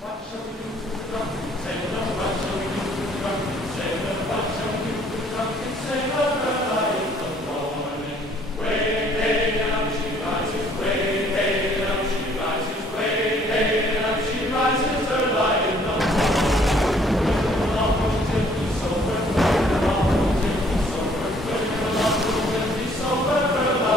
Sailor, what shall we do to the drunken sailor? What shall we do with the drunken sailor?